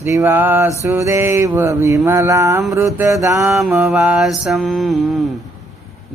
श्रीवासुदेव विमलामृतधामवासम्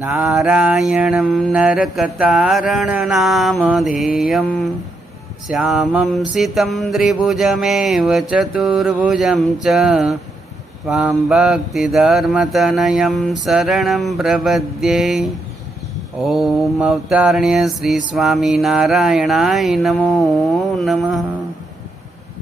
नारायणं नरकतारणनामधेयम् श्यामं सितं द्विभुजमेव चतुर्भुजं च त्वां भक्तिधर्मतनयं शरणं प्रपद्ये ॐ अवतारण्य श्रीस्वामिनारायणाय नमो नमः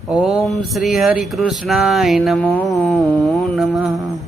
ઓમ શ્રી હરિકૃષ્ણાય નમો નમઃ.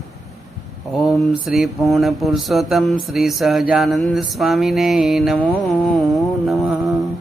ઓમ શ્રી પૂર્ણ પુરુષોત્તમ શ્રી સહજાનંદ સ્વામીને નમો નમઃ.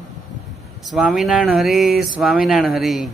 સ્વામિનારાયણ હરિ સ્વામિનારાયણ હરિ.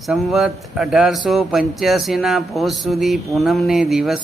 સંવત અઢારસો પંચ્યાસીના પોષ સુધી પૂનમને દિવસ.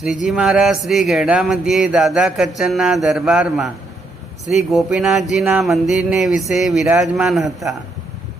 શ્રીજી મહારાજ શ્રી ગઢા મધ્યે દાદા કચ્છનના દરબારમાં શ્રી ગોપીનાથજીના મંદિરને વિશે વિરાજમાન હતા.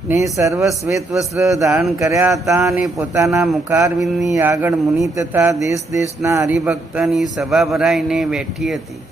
ને સર્વ શ્વેત વસ્ત્ર ધારણ કર્યા હતા અને પોતાના મુખારવિંદની આગળ મુનિ તથા દેશ દેશના હરિભક્તની સભા ભરાઈને બેઠી હતી.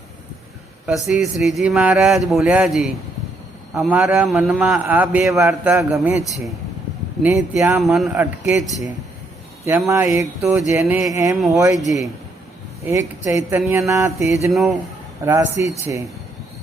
પછી શ્રીજી મહારાજ બોલ્યાજી અમારા મનમાં આ બે વાર્તા ગમે છે ને ત્યાં મન અટકે છે. તેમાં એક તો જેને એમ હોય જે એક ચૈતન્યના તેજનો રાશિ છે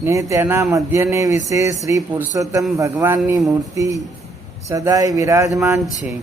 ને તેના મધ્યને વિશે શ્રી પુરુષોત્તમ ભગવાનની મૂર્તિ સદાય વિરાજમાન છે.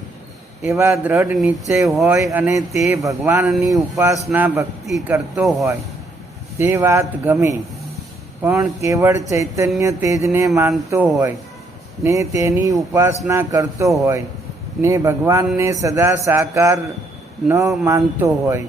એવા દ્રઢ નિશ્ચય હોય અને તે ભગવાનની ઉપાસના ભક્તિ કરતો હોય, તે વાત ગમે. પણ કેવળ ચૈતન્ય તેજને માનતો હોય, ને તેની ઉપાસના કરતો હોય, ને ભગવાનને સદા સાકાર ન માનતો હોય,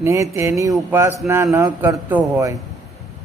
ને તેની ઉપાસના ન કરતો હોય,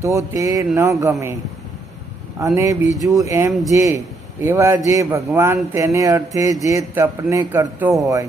તો તે ન ગમે. અને બીજું એમ જે એવા જે ભગવાન તેને અર્થે જે તપને કરતો હોય,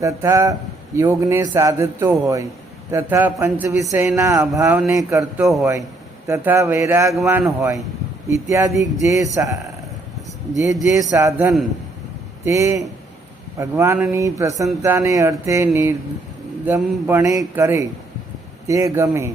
તથા યોગને સાધતો હોય, તથા પંચ વિષયના અભાવને કરતો હોય, તથા વૈરાગવાન હોય, ઇત્યાદિ જે જે જે સાધન તે ભગવાનની પ્રસન્નતાને અર્થે નિર્દમપણે કરે, તે ગમે,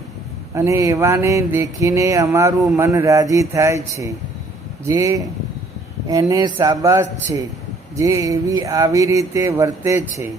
અને એવાને દેખીને અમારું મન રાજી થાય છે, જે એને સાબાસ છે જે એવી આવી રીતે વર્તે છે.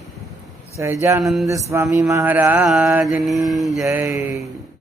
સહજાનંદ સ્વામી મહારાજની જય.